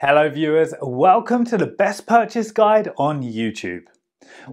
Hello viewers, welcome to the best purchase guide on YouTube.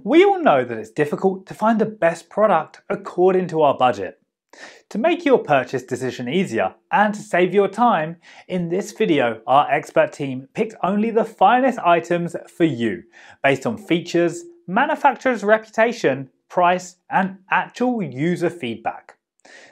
We all know that it's difficult to find the best product according to our budget. To make your purchase decision easier and to save your time, in this video our expert team picked only the finest items for you based on features, manufacturer's reputation, price and actual user feedback.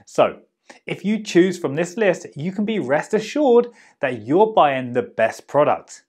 So if you choose from this list, you can be rest assured that you're buying the best product.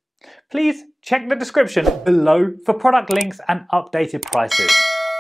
Please check the description below for product links and updated prices.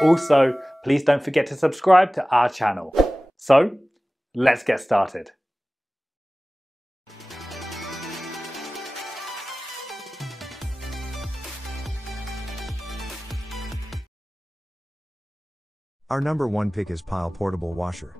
Also, please don't forget to subscribe to our channel. So, let's get started. Our number one pick is Pyle Portable Washer.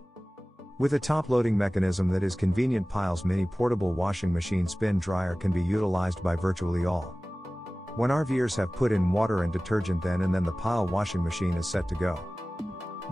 With a top-loading mechanism that is convenient Pyle's mini portable washing machine spin dryer can be utilized by virtually all. When RVers have put in water and detergent then and then the Pyle washing machine is set to go.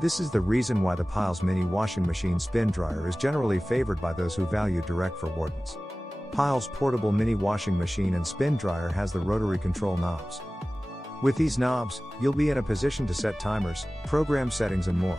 This is the reason why the Pyle's mini washing machine spin dryer is generally favored by those who value direct for wardens. Pyle's portable mini washing machine and spin dryer has the rotary control knobs. With these knobs, you'll be in a position to set timers, program settings and more.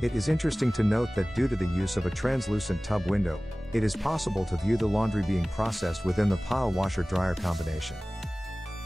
It is interesting to note that due to the use of a translucent tub window, it is possible to view the laundry being processed within the Pyle washer-dryer combination.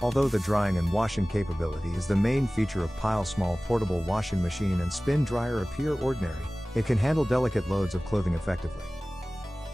Although the drying and washing capability is the main feature of Pyle small portable washing machine and spin dryer appear ordinary, it can handle delicate loads of clothing effectively.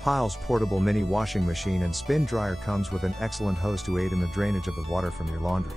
Pyle's portable mini washing machine and spin dryer comes with an excellent hose to aid in the drainage of the water from your laundry.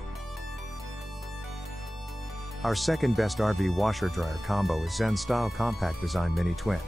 Our second best RV washer dryer combo is Zen Style Compact Design Mini Twin.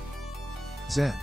Zen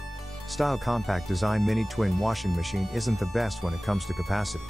Style Compact Design Mini Twin washing machine isn't the best when it comes to capacity.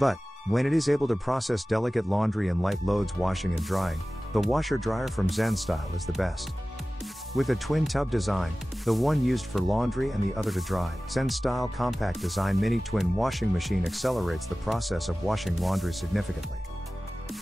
But, when it is able to process delicate laundry and light loads washing and drying, the washer dryer from Zen Style is the best. With a twin tub design, the one used for laundry and the other to dry, Zen Style Compact Design Mini Twin washing machine accelerates the process of washing laundry significantly.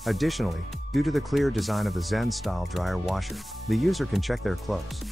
Additionally, due to the clear design of the Zen style dryer washer, the user can check their clothes.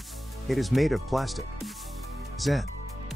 It is made of plastic. Zen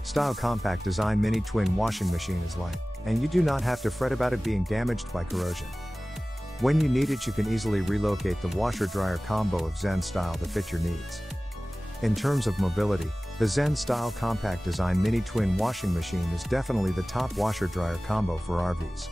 style compact design mini twin washing machine is light, and you do not have to fret about it being damaged by corrosion. When you need it, you can easily relocate the washer dryer combo of Zen style to fit your needs. In terms of mobility, the Zen style compact design mini twin washing machine is definitely the top washer dryer combo for RVs.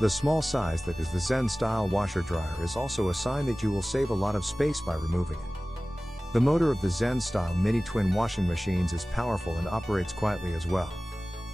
The small size that is the Zen style washer dryer is also a sign that you will save a lot of space by removing it. The motor of the Zen style mini twin washing machines is powerful and operates quietly as well.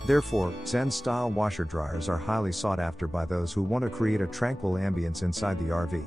Therefore, Zen style washer dryers are highly sought after by those who want to create a tranquil ambience inside the RV.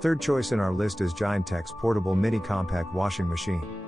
Third choice in our list is Giantex portable mini compact washing machine.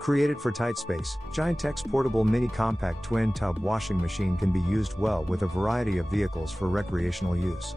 Created for tight space, Giantex portable mini compact twin tub washing machine can be used well with a variety of vehicles for recreational use.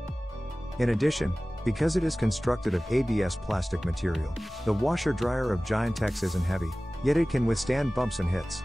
In addition, because it is constructed of ABS plastic material, the washer dryer of Giantex isn't heavy, yet it can withstand bumps and hits.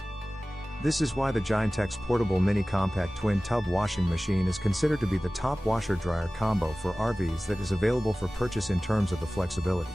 This is why the Giantex portable mini compact twin tub washing machine is considered to be the top washer dryer combo for RVs that is available for purchase in terms of the flexibility.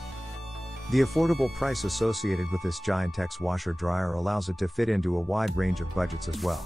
The affordable price associated with this Giantex washer dryer allows it to fit into a wide range of budgets as well.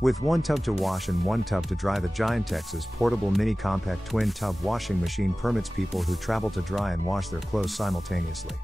With one tub to wash and one tub to dry the Giantex's portable mini compact twin tub washing machine permits people who travel to dry and wash their clothes simultaneously.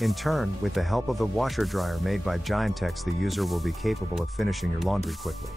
In turn, with the help of the washer dryer made by Giantex the user will be capable of finishing your laundry quickly.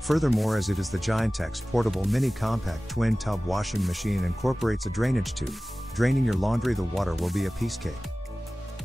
Furthermore as it is the Giantex portable mini compact twin tub washing machine incorporates a drainage tube, draining your laundry the water will be a piece cake.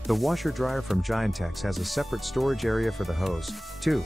The washer dryer from Giantex has a separate storage area for the hose, too.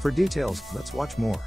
For details, let's watch more.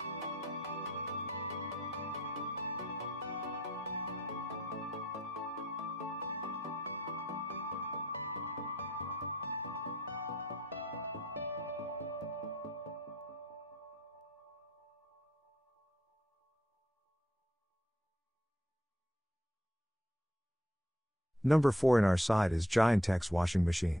Number 4 in our side is Giantex washing machine.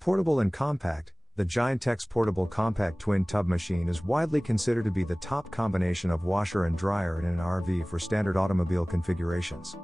Portable and compact, the Giantex portable compact twin tub machine is widely considered to be the top combination of washer and dryer in an RV for standard automobile configurations.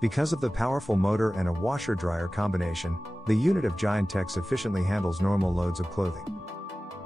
Because of the powerful motor and a washer dryer combination, the unit of Giantex efficiently handles normal loads of clothing.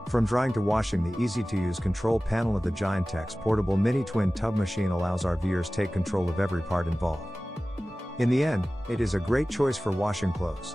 From drying to washing, the easy to use control panel of the Giantex portable mini twin tub machine allows RVers take control of every part involved. In the end, it is a great choice for washing clothes.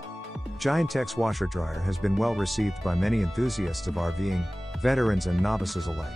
Giantex washer dryer has been well received by many enthusiasts of RVing, veterans and novices alike.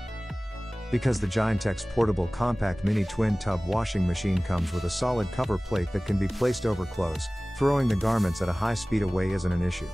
Because the Giantex portable compact mini twin tub washing machine comes with a solid cover plate that can be placed over clothes, throwing the garments at a high speed away isn't an issue.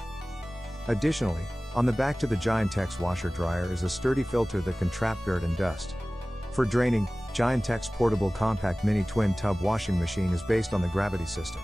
Additionally, on the back to the Giantex washer dryer is a sturdy filter that can trap dirt and dust. For draining, Giantex portable compact mini twin tub washing machine is based on the gravity system.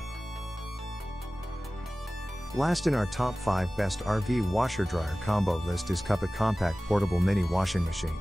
Last in our top 5 best RV washer dryer combo list is Kuppet Compact Portable Mini Washing Machine.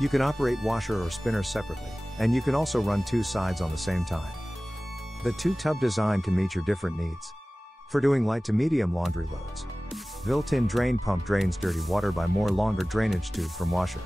You can operate washer or spinner separately, and you can also run two sides on the same time. The two tub design can meet your different needs. For doing light to medium laundry loads, built-in drain pump drains dirty water by more longer drainage tube from washer.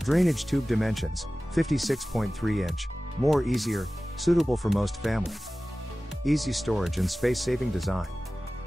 Drainage tube dimensions, 56.3 inch, more easier, suitable for most family. Easy storage and space-saving design.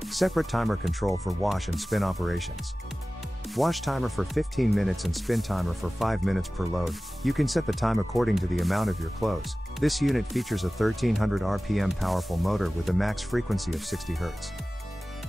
Separate timer control for wash and spin operations. Wash timer for 15 minutes and spin timer for 5 minutes per load. You can set the time according to the amount of your clothes. This unit features a 1300 RPM powerful motor with a max frequency of 60 Hz.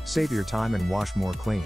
Save your time and wash more clean.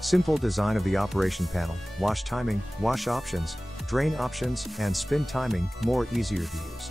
Simple design of the operation panel, wash timing, wash options, drain options, and spin timing, more easier to use.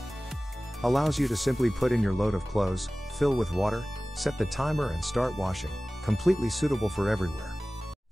Allows you to simply put in your load of clothes, fill with water, set the timer and start washing, completely suitable for everywhere.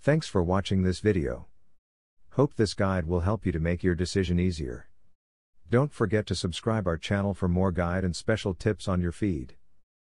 Thanks for watching this video. Hope this guide will help you to make your decision easier. Don't forget to subscribe our channel for more guide and special tips on your feed.